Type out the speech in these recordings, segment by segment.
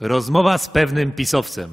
Rozmowa z pewnym pisowcem.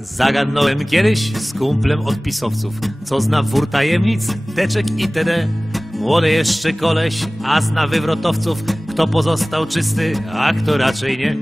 Zagadnąłem kiedyś z kumplem od pisowców, co zna wór tajemnic, teczek itd. Młody jeszcze koleś, a zna wywrotowców, kto pozostał czysty, a kto raczej nie.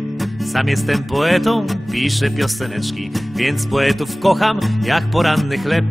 Sam jestem poetą, piszę pioseneczki, więc poetów kocham jak poranny chleb.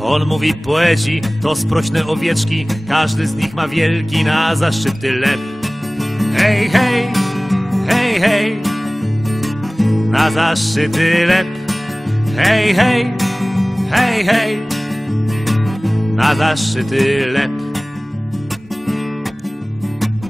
On mówi poeci to sprośne owieczki, każdy z nich ma wielki na zaszczyty lep. Hej, hej, hej, hej, na zaszczyty lep. Hej, hej, hej, hej, na zaszczyty lep.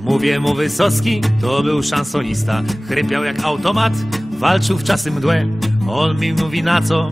Mówię mu Wysocki, to był szansonista. Chrypiał jak automat, walczył w czasy mdłe. On mi mówi na co?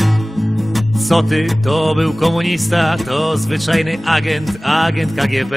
Co ty? To był komunista, to zwyczajny agent, agent KGB.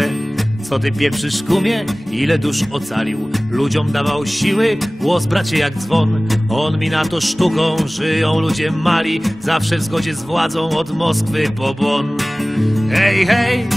Co ty pieprzysz kumie? Ile dusz ocalił? Ludziom dawał siły, głos bracie jak dzwon. On mi na to sztuką, żyją ludzie mali, zawsze w zgodzie z władzą od Moskwy po Bonn. Hej, hej,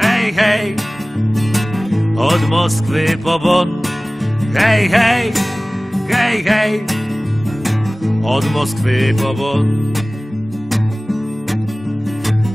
hej, hej, od Moskwy po Bonn. Hej, hej, hej, hej, od Moskwy po Bonn.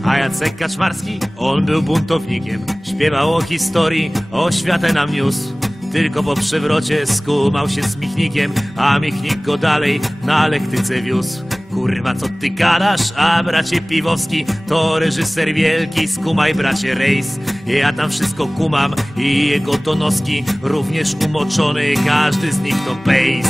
A Jacek Kaczmarski, on był buntownikiem. Śpiewał o historii, o światę nam niósł. Tylko po przewrocie skumał się z Michnikiem, a Michnik go dalej na lektyce wiózł. Kurwa, co ty gadasz? A bracie Piwowski to reżyser wielki, skumaj bracie Rejs. Ja tam wszystko kumam i jego donoski również umoczony, każdy z nich to pejs.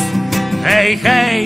Hej, hej,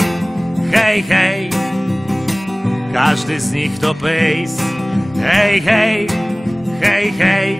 hej, hej, każdy z nich to pejs. Hej, hej, hej, hej,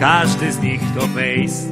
każdy z nich to pejs.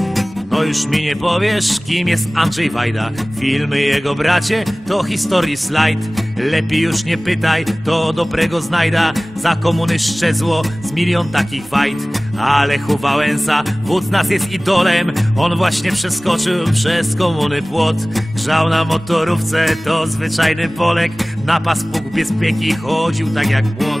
No już mi nie powiesz, kim jest Andrzej Wajda. Filmy jego bracie to historii slajd. Lepiej już nie pytaj, to dobrego znajda. Za komuny szczezło z milion takich wajd. Ale Wałęsa, wódz nas jest idolem. On właśnie przeskoczył przez komuny płot. Grzał na motorówce, to zwyczajny Polek. Na pas puk bezpieki chodził tak jak płot.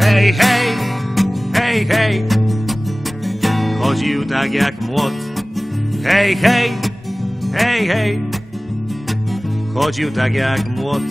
Hej, hej, hej, hej. Chodził tak jak młot. Hej, hej, hej, hej. Chodził tak jak młot.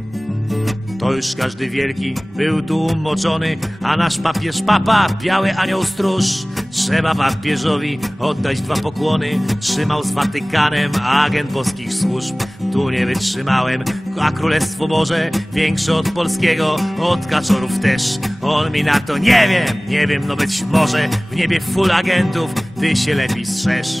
To już każdy wielki był tu umoczony, a nasz papież papa, biały anioł stróż. Trzeba papieżowi oddać dwa pokłony. Trzymał z Watykanem agent boskich służb. Tu nie wytrzymałem, a Królestwo Boże większe od polskiego, od kaczorów też. On mi na to nie wiem, nie wiem, no być może w niebie full agentów, ty się lepiej strzeż.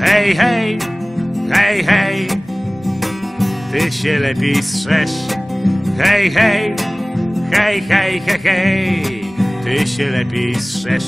Hej, hej, hej, hej, ty się lepiej strzeż. Hej, hej, hej, hej, hej, hej, ty się lepiej strzeż.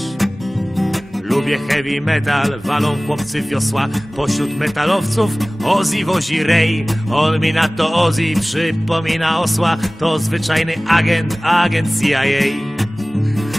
Lubię heavy metal, walą chłopcy wiosła. Pośród metalowców Ozzy wozi Ray On mi na to Ozzy przypomina osła. To zwyczajny agent, agent CIA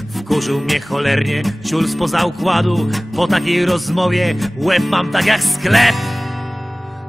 Wkurzył mnie cholernie, ciul spoza układu. Po takiej rozmowie łeb mam tak jak sklep.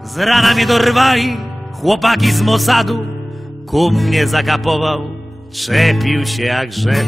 Z rana mnie dorwali chłopaki z Mossadu. Kum mnie zakapował, czepił się jak rzep.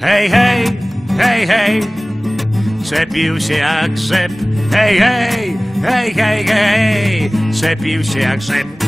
Hej, hej, hej, hej Czepił się jak rzep Hej, hej, hej, hej, hej Czepił się jak rzep